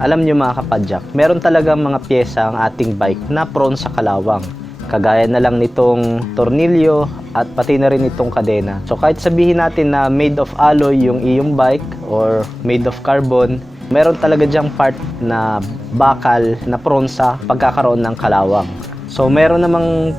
Alam nyo mga kapadyak, meron talagang mga pyesa ang ating bike na prone sa kalawang. Kagaya na lang nitong tornilyo at pati na rin itong kadena. So kahit sabihin natin na made of alloy yung iyong bike or made of carbon, meron talaga diyang part na bakal na prone sa pagkakaroon ng kalawang. So meron namang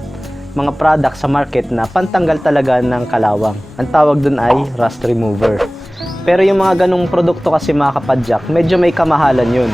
mga product sa market na pantanggal talaga ng kalawang. Ang tawag dun ay rust remover. Pero yung mga ganong produkto kasi mga kapadyak, medyo may kamahalan yun.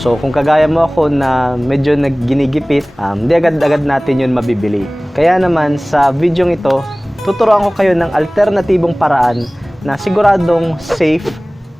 So kung kagaya mo ako na medyo nagginigipit, um, di agad-agad natin yun mabibili. Kaya naman sa video ito, tuturuan ko kayo ng alternatibong paraan na siguradong safe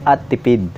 at tipid.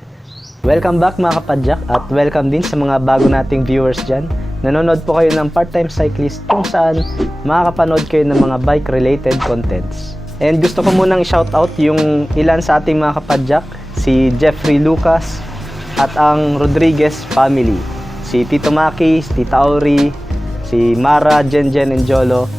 Welcome back mga kapadyak at welcome din sa mga bago nating viewers dyan. Nanonood po kayo ng part-time cyclist kung saan makakapanood kayo ng mga bike-related contents. And gusto ko munang i-shoutout yung ilan sa ating mga kapadyak, si Jeffrey Lucas at ang Rodriguez family. Si Tito Maki, si Tita Auri, si Mara, Jen Jen, and Jolo.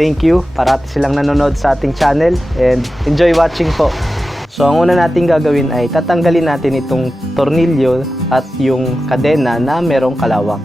Thank you, parati silang nanonood sa ating channel and enjoy watching po. So ang una nating gagawin ay tatanggalin natin itong tornilyo at yung kadena na merong kalawang.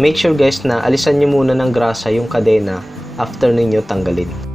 Make sure guys na alisan nyo muna ng grasa yung kadena after ninyo tanggalin.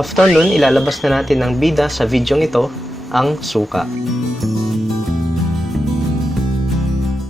After nun, ilalabas na natin ng bida sa video ito, ang suka.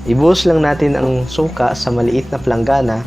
Ibuhos lang natin ang suka sa maliit na planggana.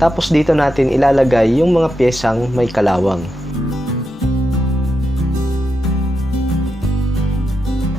Tapos dito natin ilalagay yung mga pyesang may kalawang.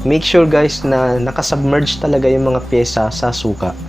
Make sure guys na nakasubmerge talaga yung mga pyesa sa suka.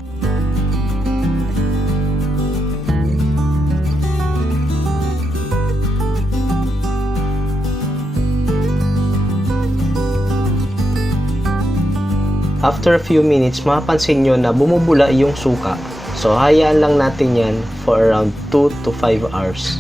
After a few minutes, mapapansin nyo na bumubula yung suka. So, hayaan lang natin yan for around 2 to 5 hours.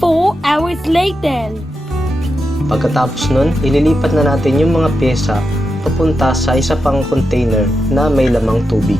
Four hours later. Pagkatapos nun, ililipat na natin yung mga pyesa papunta sa isa pang container na may lamang tubig.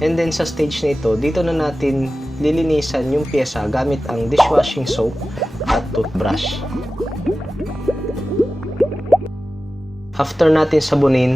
And then sa stage na ito, dito na natin lilinisan yung pyesa gamit ang dishwashing soap at toothbrush. After natin sabunin,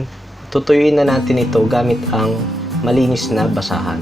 tutuyuin na natin ito gamit ang malinis na basahan.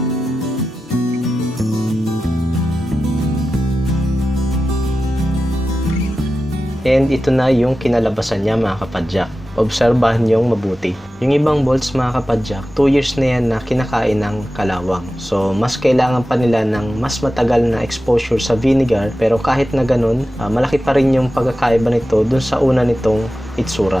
And ito na yung kinalabasan niya mga kapadyak. Obserbahan niyong mabuti. Yung ibang bolts mga kapadyak, 2 years na yan na kinakain ng kalawang. So, mas kailangan pa nila ng mas matagal na exposure sa vinegar. Pero kahit na ganun, ah, malaki pa rin yung pagkakaiba nito dun sa una nitong itsura.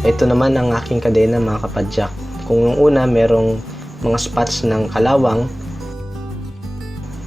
Ito naman ang aking kadena mga kapadyak. Kung yung una merong mga spots ng kalawang,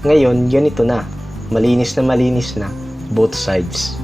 ngayon, ganito na. Malinis na malinis na. both sides.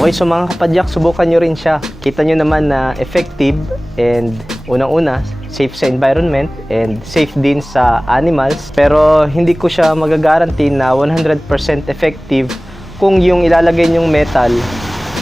Okay, so mga kapadyak, subukan nyo rin siya. Kita nyo naman na effective and unang-una, safe sa environment and safe din sa animals. Pero hindi ko siya magagaranti na 100% effective kung yung ilalagay nyong metal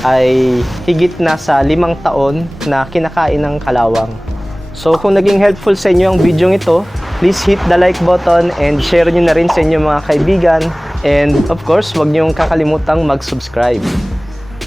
ay higit na sa limang taon na kinakain ng kalawang. So kung naging helpful sa inyo ang video ito, please hit the like button and share nyo na rin sa inyong mga kaibigan. And of course, huwag nyo kakalimutang mag-subscribe.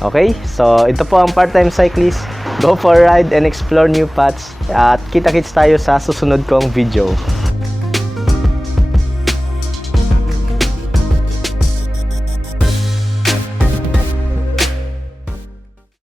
Okay? So, ito po ang part-time cyclist. Go for a ride and explore new paths. At kita-kits tayo sa susunod kong video.